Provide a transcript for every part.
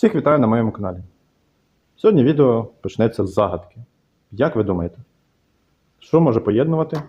Всіх вітаю на моєму каналі. Сьогодні відео почнеться з загадки. Як ви думаєте, що може поєднувати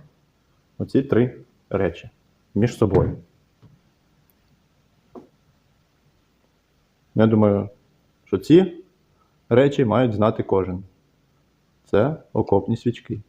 оці три речі між собою? Я думаю, що ці речі мають знати кожен. Це окопні свічки,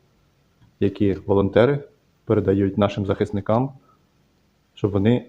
які волонтери передають нашим захисникам, щоб вони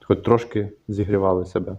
хоч трошки зігрівали себе.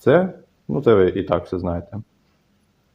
Це, ну це ви і так все знаєте.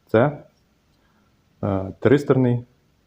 Це е, тристорний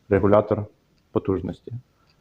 регулятор потужності.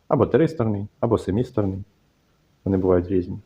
Або тристорний, або семісторний. Вони бувають різні.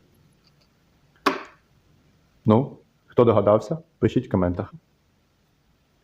Ну, хто догадався, пишіть в коментах.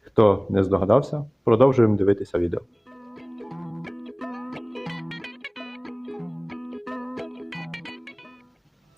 Хто не здогадався, продовжуємо дивитися відео.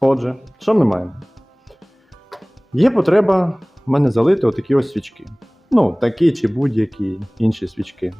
Отже, що ми маємо? Є потреба в мене залити отакі ось свічки. Ну, такі чи будь-які інші свічки.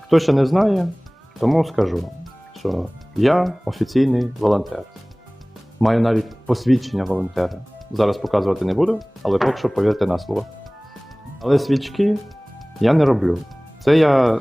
Хто ще не знає, тому скажу, що я офіційний волонтер. Маю навіть посвідчення волонтера. Зараз показувати не буду, але поки що повірте на слово. Але свічки я не роблю. Це я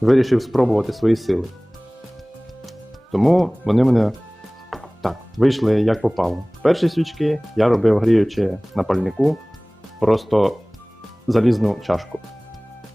вирішив спробувати свої сили. Тому вони мене так, вийшли як попало. Перші свічки я робив гріючи на пальнику просто залізну чашку.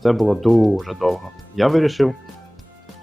Це було дуже довго. Я вирішив,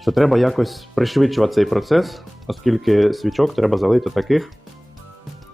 що треба якось пришвидшувати цей процес, оскільки свічок треба залити таких.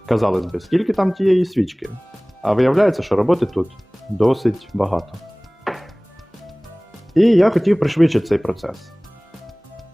Казалось би, скільки там тієї свічки? А виявляється, що роботи тут досить багато. І я хотів пришвидшити цей процес.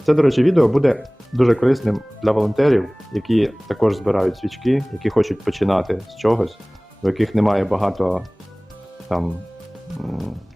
Це, до речі, відео буде дуже корисним для волонтерів, які також збирають свічки, які хочуть починати з чогось, у яких немає багато там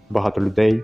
багато людей,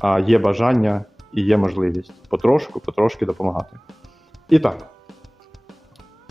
а є бажання і є можливість потрошку, потрошки допомагати. І так,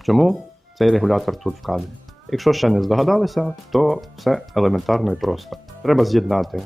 чому цей регулятор тут в кадрі? Якщо ще не здогадалися, то все елементарно і просто. Треба з'єднати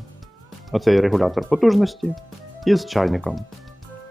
оцей регулятор потужності із чайником.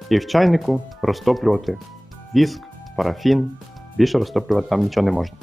І в чайнику розтоплювати віск, парафін. Більше розтоплювати там нічого не можна.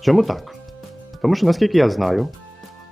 Чому так? Тому що, наскільки я знаю,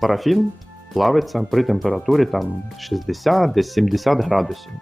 парафін плавиться при температурі там 60, десь 70 градусів.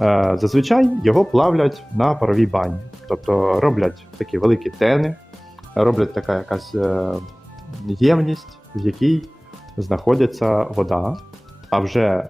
Е, зазвичай його плавлять на паровій бані. Тобто роблять такі великі тени, роблять така якась е, ємність, в якій знаходиться вода, а вже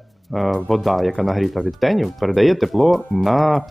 вода, яка нагріта від тенів, передає тепло на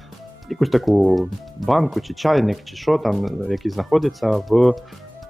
якусь таку банку чи чайник, чи що там, е, який знаходиться в,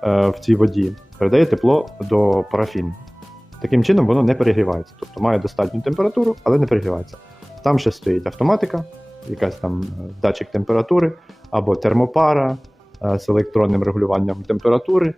е, в цій воді. Передає тепло до парафіну. Таким чином воно не перегрівається, тобто має достатню температуру, але не перегрівається. Там ще стоїть автоматика, якась там е, датчик температури або термопара е, з електронним регулюванням температури.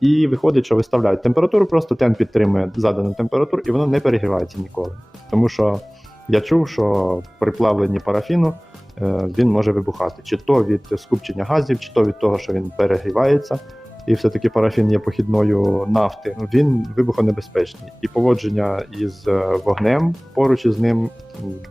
І виходить, що виставляють температуру, просто тен підтримує задану температуру, і воно не перегрівається ніколи. Тому що я чув, що при плавленні парафіну е, він може вибухати, чи то від скупчення газів, чи то від того, що він перегрівається, і все-таки парафін є похідною нафти. Він вибухонебезпечний. І поводження із е, вогнем поруч із ним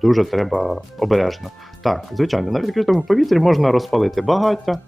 дуже треба обережно. Так, звичайно, на відкритому повітрі можна розпалити багаття,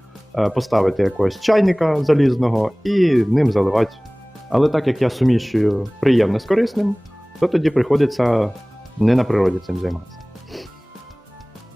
поставити якогось чайника залізного і ним заливати. Але так як я суміщую приємне з корисним, то тоді приходиться не на природі цим займатися.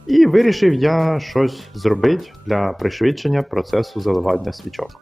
І вирішив я щось зробити для пришвидшення процесу заливання свічок.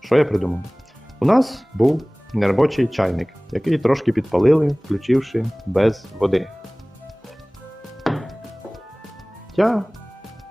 Що я придумав? У нас був неробочий чайник, який трошки підпалили, включивши без води. Я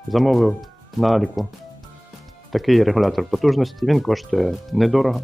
замовив на Аліку такий регулятор потужності, він коштує недорого.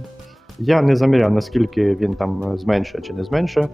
Я не заміряв, наскільки він там зменшує чи не зменшує,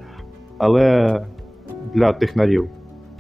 але для технарів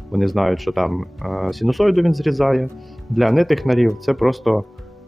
вони знають, що там е, синусоїду він зрізає. Для нетехнарів це просто,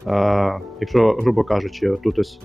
е, якщо, грубо кажучи, тут ось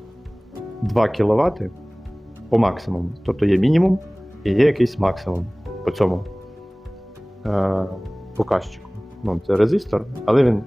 2 кВт по максимуму. Тобто є мінімум і є якийсь максимум по цьому е, показчику. Ну, це резистор, але він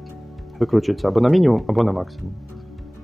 викручується або на мінімум, або на максимум.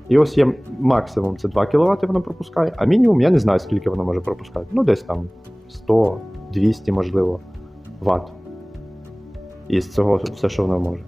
І ось є максимум це 2 кВт воно пропускає, а мінімум я не знаю, скільки воно може пропускати. Ну, десь там 100, 200, можливо, Вт. І з цього все, що воно може.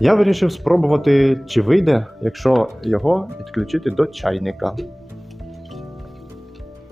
Я вирішив спробувати, чи вийде, якщо його підключити до чайника.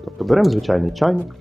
Тобто беремо звичайний чайник,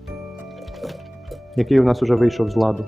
який у нас вже вийшов з ладу.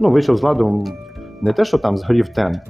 Ну, вийшов з ладу не те, що там згорів тен,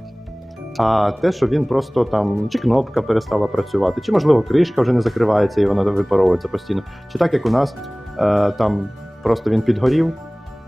а те, що він просто там, чи кнопка перестала працювати, чи, можливо, кришка вже не закривається і вона випаровується постійно. Чи так як у нас е, там просто він підгорів,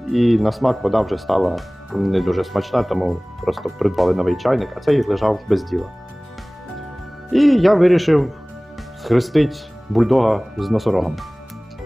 і на смак вода вже стала не дуже смачна, тому просто придбали новий чайник, а цей лежав без діла. І я вирішив схрестити бульдога з носорогом.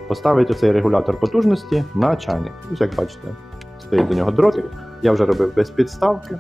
Поставити цей регулятор потужності на чайник. Ось як бачите, стоїть до нього дротик. Я вже робив без підставки.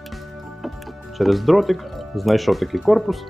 Через дротик знайшов такий корпус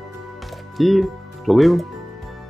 і втулив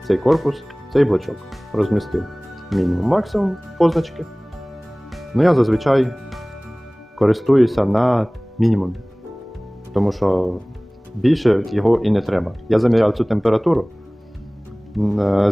цей корпус, цей блочок. Розмістив мінімум максимум позначки. Ну я зазвичай користуюся на мінімумі, тому що більше його і не треба. Я заміряв цю температуру е,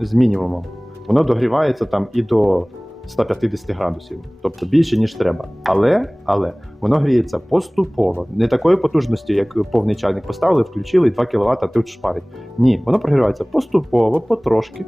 з мінімумом. Воно догрівається там і до 150 градусів, тобто більше, ніж треба. Але, але воно гріється поступово, не такої потужності, як повний чайник поставили, включили і 2 кВт тут шпарить. Ні, воно прогрівається поступово, потрошки,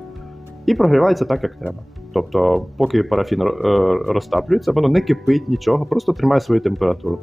і прогрівається так, як треба. Тобто, поки парафін е, розтаплюється, воно не кипить нічого, просто тримає свою температуру.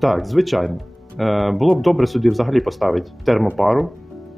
Так, звичайно. Е, Було б добре сюди взагалі поставити термопару,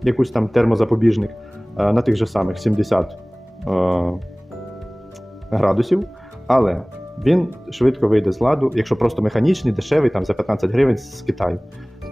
якусь там термозапобіжник е, на тих же самих 70 е, градусів, але він швидко вийде з ладу, якщо просто механічний, дешевий, там за 15 гривень з Китаю.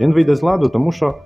Він вийде з ладу, тому що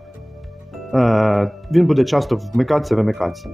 е, він буде часто вмикатися, вимикатися.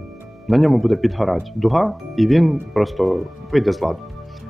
На ньому буде підгорати дуга, і він просто вийде з ладу.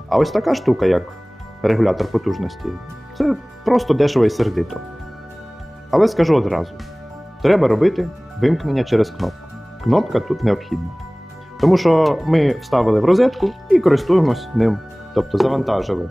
А ось така штука, як регулятор потужності, це просто дешево і сердито. Але скажу одразу: треба робити вимкнення через кнопку. Кнопка тут необхідна. Тому що ми вставили в розетку і користуємось ним. Тобто завантажили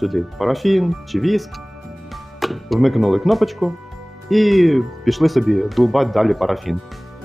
сюди парафін чи віск, вмикнули кнопочку і пішли собі долбати далі парафін.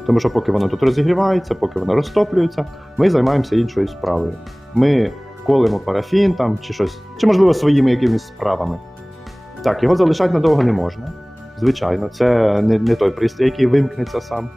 Тому що поки воно тут розігрівається, поки воно розтоплюється, ми займаємося іншою справою. Ми колимо парафін там чи щось, чи можливо своїми якимись справами. Так, його залишати надовго не можна. Звичайно, це не, не той пристрій, який вимкнеться сам.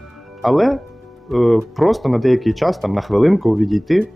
Але просто на деякий час, там на хвилинку відійти,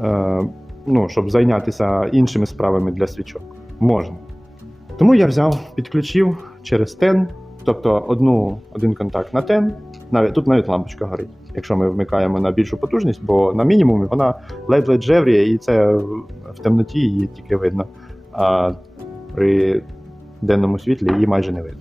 е, ну, щоб зайнятися іншими справами для свічок. Можна. Тому я взяв, підключив через тен, тобто одну, один контакт на тен, навіть, тут навіть лампочка горить, якщо ми вмикаємо на більшу потужність, бо на мінімумі вона ледь-ледь жевріє, і це в темноті її тільки видно. А при денному світлі її майже не видно.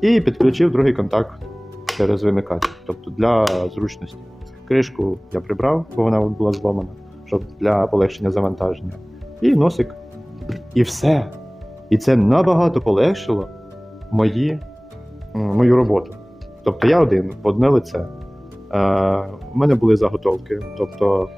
І підключив другий контакт через вимикач, тобто для зручності. Кришку я прибрав, бо вона була зломана, щоб для полегшення завантаження. І носик. І все. І це набагато полегшило мої, мою роботу. Тобто я один одне лице. Е, у мене були заготовки. Тобто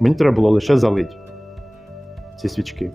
мені треба було лише залити ці свічки.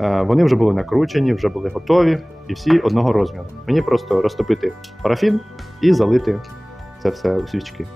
Е, вони вже були накручені, вже були готові, і всі одного розміру. Мені просто розтопити парафін і залити це все у свічки.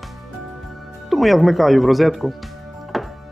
Тому я вмикаю в розетку,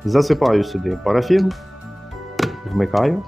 засипаю сюди парафін, вмикаю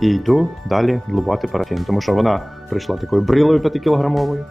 і йду далі длубати парафін, тому що вона прийшла такою брилою 5-кілограмовою.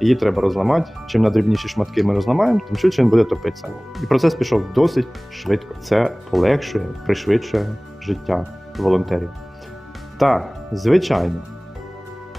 Її треба розламати. Чим на дрібніші шматки ми розламаємо, тим швидше він буде топитися. І процес пішов досить швидко. Це полегшує, пришвидшує життя волонтерів. Так, звичайно,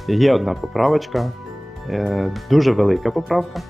є одна поправочка, е, дуже велика поправка.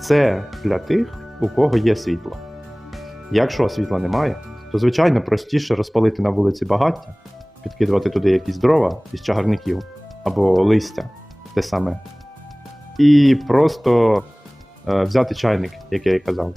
Це для тих, у кого є світло. Якщо світла немає, то звичайно простіше розпалити на вулиці багаття, підкидувати туди якісь дрова із чагарників або листя, те саме. І просто е, взяти чайник, як я і казав.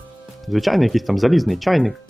Звичайно, якийсь там залізний чайник,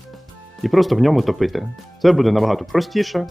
і просто в ньому топити. Це буде набагато простіше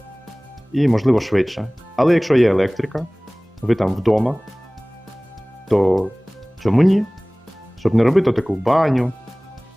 і, можливо, швидше. Але якщо є електрика, ви там вдома, то чому ні? Щоб не робити таку баню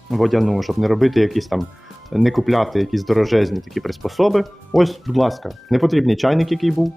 водяну, щоб не робити якісь там, не купляти якісь дорожезні такі приспособи. Ось, будь ласка, непотрібний чайник, який був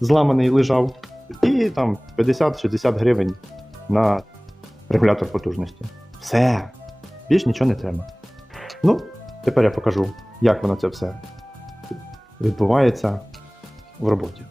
зламаний, лежав, і там 50-60 гривень на регулятор потужності. Все, більш нічого не треба. Ну, тепер я покажу, як воно це все відбувається в роботі.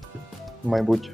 Мабуть,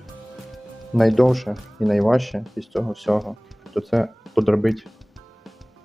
найдовше і найважче із цього всього, то це подробити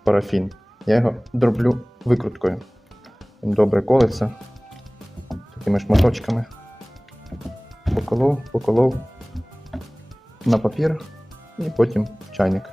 парафін. Я його дроблю викруткою. Він добре колиться такими шматочками. Поколов, поколов на папір і потім в чайник.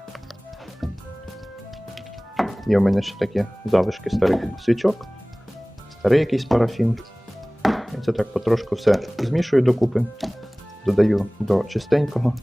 Є у мене ще такі залишки старих свічок, старий якийсь парафін. І це так потрошку все змішую докупи, додаю до чистенького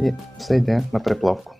і все йде на приплавку.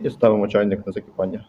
І ставимо чайник на закипання.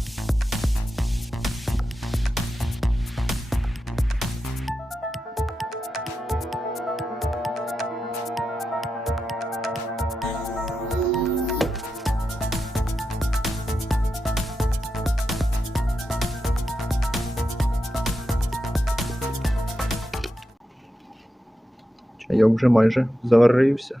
Чайок вже майже заварився.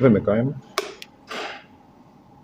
Вимикаємо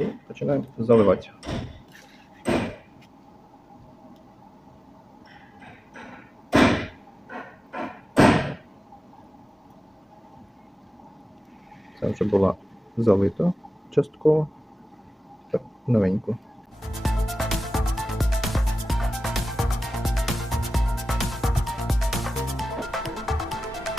і починаємо заливати. Це вже була залита частково. Так, новенько.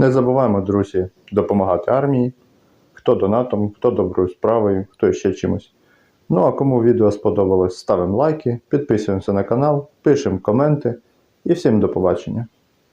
Не забуваємо, друзі, допомагати армії. Хто донатом, хто доброю справою, хто ще чимось. Ну а кому відео сподобалось, ставимо лайки, підписуємося на канал, пишемо коменти і всім до побачення.